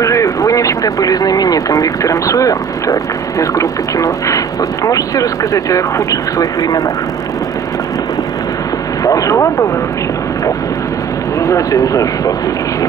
вы же вы не всегда были знаменитым Виктором Соем, так, из группы кино. Вот можете рассказать о худших своих временах? Нам Тяжело было вообще? Ну, знаете, я не знаю, что такое тяжело.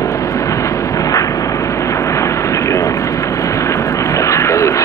Я, так сказать,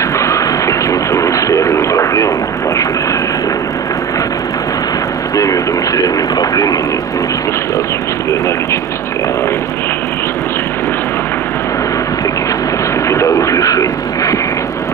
к каким-то материальным проблемам отношусь. Я имею в виду материальные проблемы не, не в смысле отсутствия наличности, а в смысле каких-то, так сказать, бытовых лишений.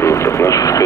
Вот, отношусь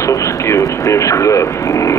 философски. Вот мне всегда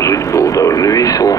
жить было довольно весело.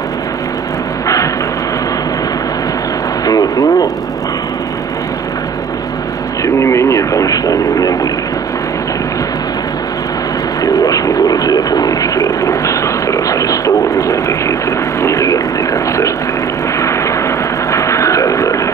Вот, но тем не менее, конечно, они у меня были. И в вашем городе я помню, что я был как раз арестован за какие-то нелегальные концерты и так далее.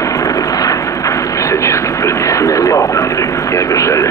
Всячески притесняли и обижали.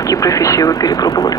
Какие профессии вы перепробовали?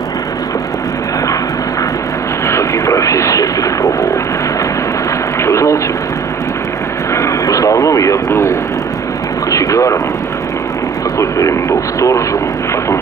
Какие профессии я перепробовал? Вы знаете, в основном я был кочегаром, какое-то время был сторожем, потом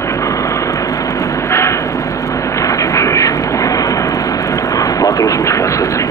матросом-спасателем.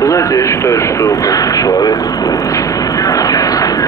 Вы знаете, я считаю, что человек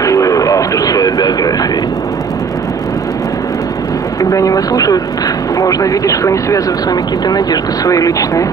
э, автор своей биографии. Когда они вас слушают, можно видеть, что они связывают с вами какие-то надежды свои личные.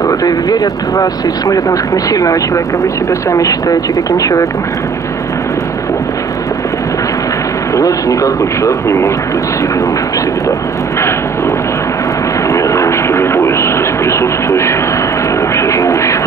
Вот, и верят в вас, и смотрят на вас как на сильного человека. Вы себя сами считаете каким человеком? Знаете, никакой человек не может быть сильным всегда. Вот. Я думаю, что любой из здесь присутствующих, вообще живущих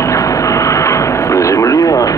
на Земле,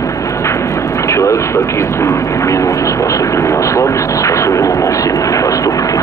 человек в какие-то минуты способен на слабости, способен на сильные поступки.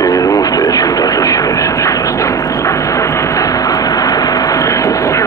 Я не думаю, что я чем-то отличаюсь от остальных.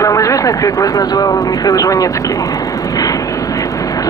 Вам известно, как вас назвал Михаил Жванецкий?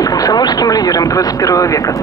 Комсомольским лидером 21 века.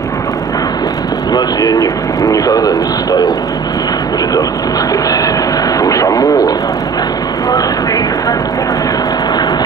Знаете, я ни- никогда не состоял в рядах, так сказать, комсомола.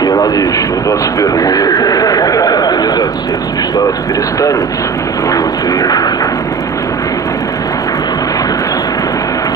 Я надеюсь, что в 21 веке организация существовать перестанет. Вот, и...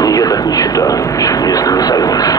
и я так не считаю, ним не согласен.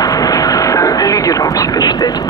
Лидером себя считаете?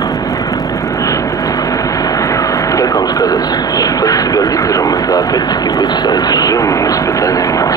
Как вам сказать, считать себя лидером, это опять-таки быть содержимым испытанием масс.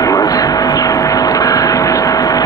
Понимаете?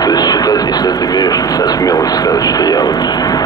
То есть считать, если ты берешь вся смелость сказать, что я вот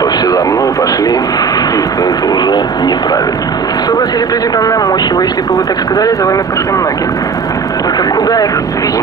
по все за мной пошли, это уже неправильно. Есть определенная мощь, его, если бы вы так сказали, за вами пошли многие. Это куда их вести?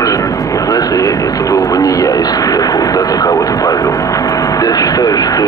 Знаете, я- это был бы не я, если бы я куда-то кого-то повел. Я считаю, что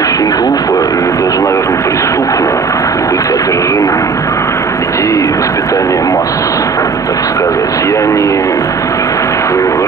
очень глупо и даже, наверное, преступно быть одержимым идеей воспитания масс, так сказать. Я не э,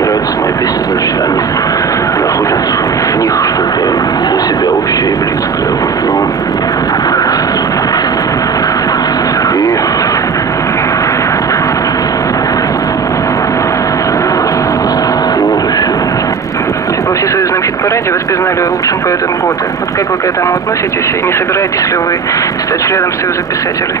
всесоюзном хит-параде вас признали лучшим поэтом года. Вот как вы к этому относитесь и не собираетесь ли вы стать членом Союза писателей?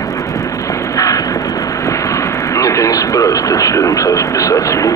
Нет, я не собираюсь стать членом Союза писателей.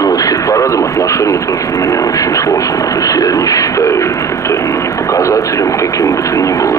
Ну, вот хит-парадом отношения тоже у меня очень сложные. То есть я не считаю это ни показателем, каким бы то ни было,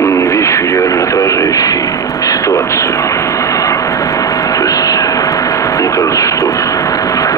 ни вещью, реально отражающей ситуацию. Мне кажется, что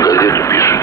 газету пишет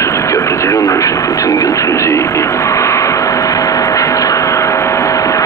все-таки определенный очень контингент людей. И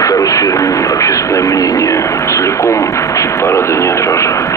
короче, общественное мнение целиком хит-парада не отражает.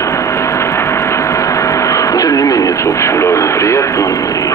Но, тем не менее, это, в общем, довольно приятно. И,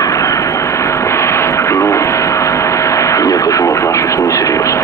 ну, я к этому отношусь несерьезно.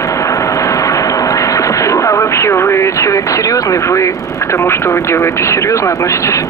А вообще вы человек серьезный, вы к тому, что вы делаете, серьезно относитесь?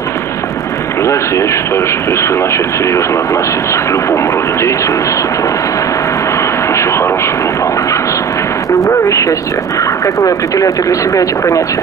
Вы знаете, я считаю, что если начать серьезно относиться к любому роду деятельности, то ничего хорошего не получится. Любовь и счастье. Как вы определяете для себя эти понятия?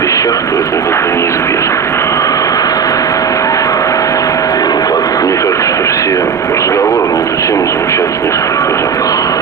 Вещах, то это как-то неизбежно. Ну, как, мне кажется, что все разговоры на эту тему звучат несколько так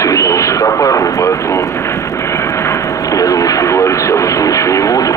всегда высокопарно, поэтому я думаю, что говорить об этом ничего не буду.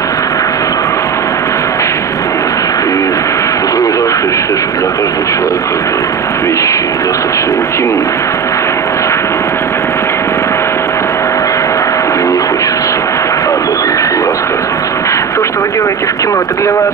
И, ну, кроме того, что я считаю, что для каждого человека это вещи достаточно интимные. Делаете в кино, это для вас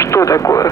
что такое?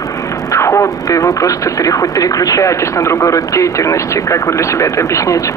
Хобби, вы просто переход, переключаетесь на другой род деятельности. Как вы для себя это объясняете?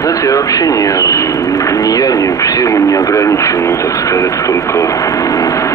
Знаете, вообще не, не я, не все мы не ограничены, так сказать, только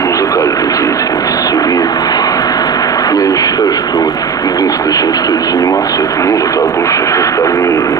музыкальной деятельностью. И я не считаю, что вот единственное, чем стоит заниматься, это музыка, а больше все остальное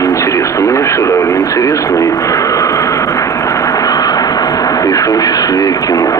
неинтересно. Мне все довольно интересно, и, том числе и кино.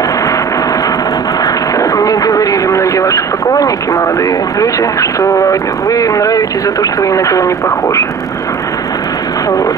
Мне говорили многие ваши поклонники, молодые люди, что вы им нравитесь за то, что вы ни на кого не похожи. Вот.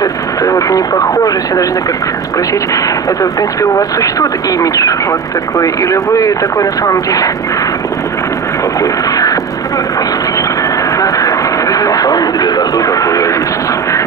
Это вот не похожесть, я даже не знаю, как спросить. Это, в принципе, у вас существует имидж вот такой? Или вы такой на самом деле? Какой? На самом деле, такой, какой я есть.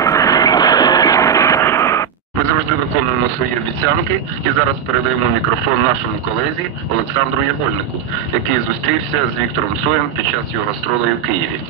виконуємо свої обіцянки і зараз передаємо мікрофон нашому колезі Олександру Ягольнику, який зустрівся з Віктором Цоєм під час його гастролей у Києві.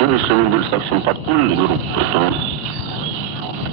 Ну, если мы были совсем подпольной группой, то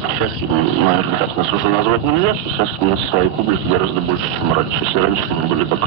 сейчас, ну, наверное, так нас уже назвать нельзя, что сейчас у нас своей публики гораздо больше, чем раньше. Если раньше мы были так,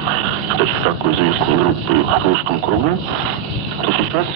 точно такой известной группой в русском кругу, то сейчас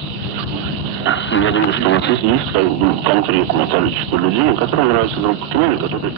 я думаю, что вот здесь есть ну, конкретное количество людей, которым нравится группа кино, и которые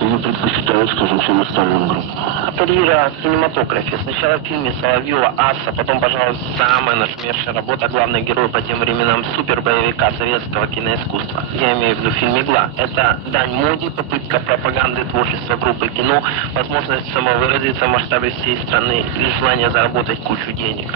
не предпочитают, скажем, всем остальным группам. Карьера в кинематографе. Сначала в фильме Соловьева «Аса», потом, пожалуй, самая нашумевшая работа, главный герой по тем временам супербоевика советского киноискусства. Я имею в виду фильм «Игла». Это дань моде, попытка пропаганды творчества группы кино, возможность самовыразиться в масштабе всей страны или желание заработать кучу денег.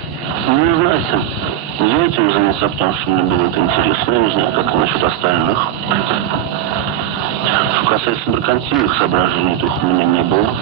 Ну, знаете, я этим занялся, потому что мне было это интересно. Я не знаю, как насчет остальных. Касается меркантильных соображений, то их у меня не было.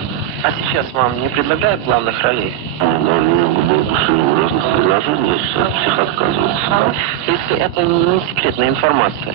А сейчас вам не предлагают главных ролей? Мне довольно много было него разных предложений, я сейчас от всех отказывался. Если это не секретная информация,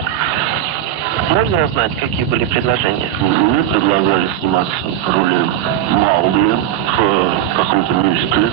можно узнать, какие были предложения? Мне предлагали сниматься в роли Маугли в э, каком-то мюзикле.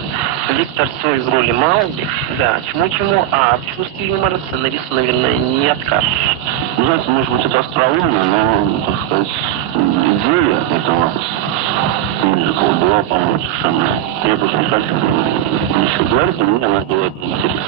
Виктор Цой в роли Маугли? Да, чему-чему, а в чувстве юмора сценаристу, наверное, не откажешь. Ну, знаете, может быть, это остроумно, но, так сказать, идея этого мюзикла была, по-моему, совершенно... Я просто не хочу ничего говорить, но мне она была интересна.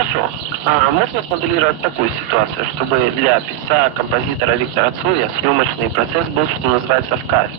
Хорошо. А можно смоделировать такую ситуацию, чтобы для певца, композитора Виктора Цоя съемочный процесс был, что называется, в кайф?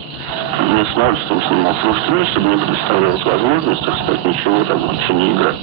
Мне с удовольствием снимался в фильме, чтобы мне предоставлялась возможность, так сказать, ничего там вообще не играть.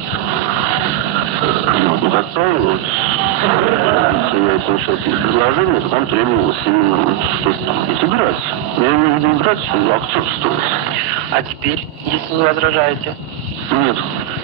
Вот, ну, как правило, если я получал какие-то предложения, то там требовалось именно вот, что-то там играть. Я имею в виду играть, ну, актерствовать. А теперь, если не возражаете, Нет.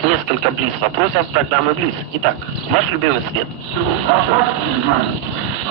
Несколько близ вопросов программы Близ. Итак, ваш любимый цвет?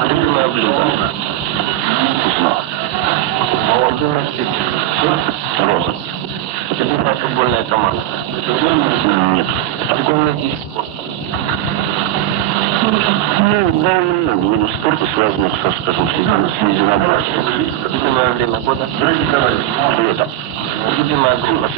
Любимое блюдо. Любимый цвет. Роза. Любимая футбольная команда. Нет. Любимый вид спорта. Ну, довольно много видов спорта, связанных со, скажем, с еди- с единоборством. Любимое время года. Лето. Любимая группа?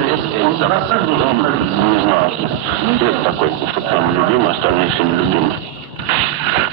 Ну, не знаю. Лето такой, что прям любимый, остальные все нелюбимые.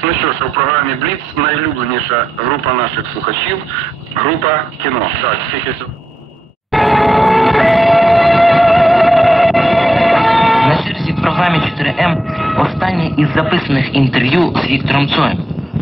Ну що ж, у програмі Бліц найулюбленіша група наших слухачів група кіно. Так, тільки сьогодні. На черзі в програмі 4М останнє із записаних інтерв'ю з Віктором Цоєм.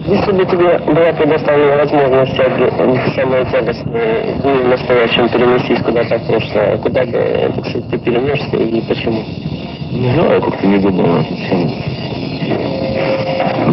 Если бы тебе была предоставлена возможность от самое тягостное в настоящем перенестись куда-то в прошлое, куда бы, так сказать, ты перенесся и почему? Не знаю, как-то не думал на эту тему.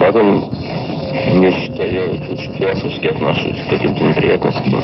Потом я считаю, я философски отношусь к каким-то неприятностям.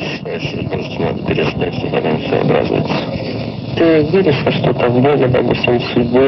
Считаю, что просто надо перестать потом все образуется. Ты веришь во что-то, в Бога, допустим, в судьбу?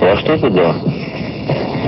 Во что-то да.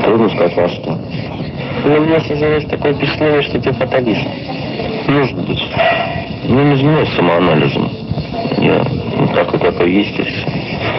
Трудно сказать во что. Но у меня создалось такое впечатление, что ты фаталист. Может быть. Ну, не занимаюсь самоанализом. Я ну, такой, какой есть и все.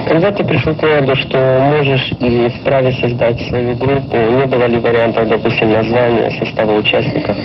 Когда ты пришел к выводу, что можешь и вправе создать свою группу, не было ли вариантов, допустим, названия, состава участников?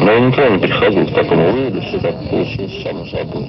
Но я никогда не приходил к такому выводу, все так получилось само собой.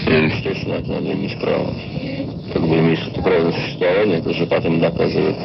Что на это надо иметь право. Бы имеешь это право на существование, это же потом доказывает.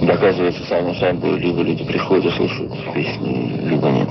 Доказывается само собой, либо люди приходят и слушают песни, либо нет.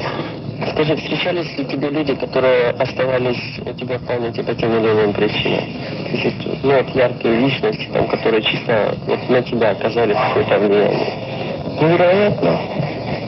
Скажи, встречались ли тебе люди, которые оставались у тебя в памяти по тем или иным причинам? То есть, ну, вот яркие личности, там, которые чисто вот на тебя оказали какое-то влияние. Ну, вероятно.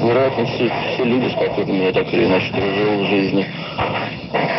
Вероятно, все, все люди, с которыми я так или иначе дружил в жизни,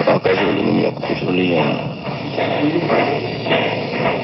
оказывали на меня какое-то влияние.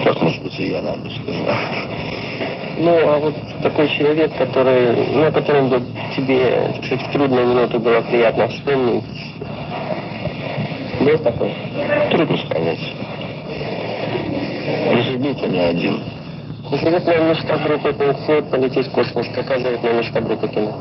Так, может быть, и я, надо сказать. Ну, а вот такой человек, который, ну, о котором бы тебе, сказать, в трудную минуту было приятно вспомнить. Был такой? Трудно сказать. Если был, то не один. Заветная мечта группы Floyd полететь в космос. Какая заветная мечта группы кино?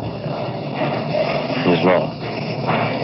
Не знаю.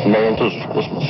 Наверное, тоже в космос.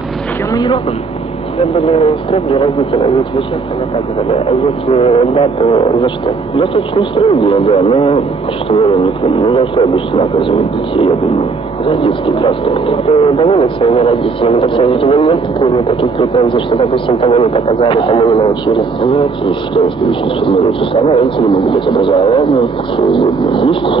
Чем мы не робим? Тебя были строгие родители, ведь часто наказывали. А если да, то за что? Достаточно строгие, да, но что я не помню. Ну, за что обычно наказывают детей, я думаю? За детский простор. Ты доволен своими родителями? Так сказать, у тебя нет к ним таких претензий, что, допустим, того не показали, тому не научили? Я считаю, что личность формируется сама, родители могут быть образованные, что угодно. Личность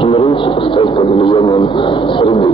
формируется, так сказать, под влиянием среды.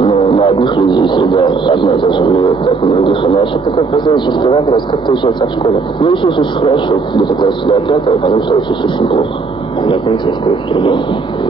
Но на одних людей среда одна и та же влияет, так на других иначе. Такой прозаический вопрос, как ты учился в школе? Я учился очень хорошо, где-то класса до пятого, потому что учился очень плохо. Я кончил школу с трудом.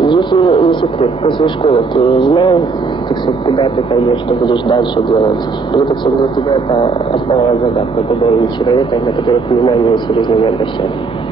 Если не секрет, после школы ты знал, так сказать, куда ты пойдешь, что будешь дальше делать? Или, так сказать, для тебя это оставалась загадкой, ты был человека, на которых внимание серьезно не обращал?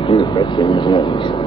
Нет, я не знаю ничего.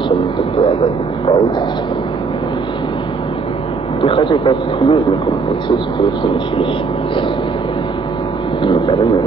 Особенно так полагать, получится. Я хотел стать художником, художественном училище. Ну, я.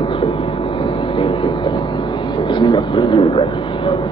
Из меня впереди как.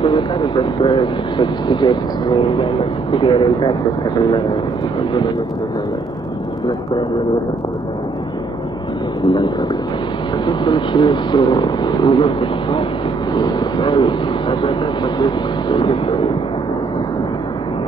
Мне кажется, что все-таки идет явно переориентация, скажем, на более национальное настроение Да, проблем.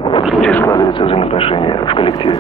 В случае складываются взаимоотношения в коллективе.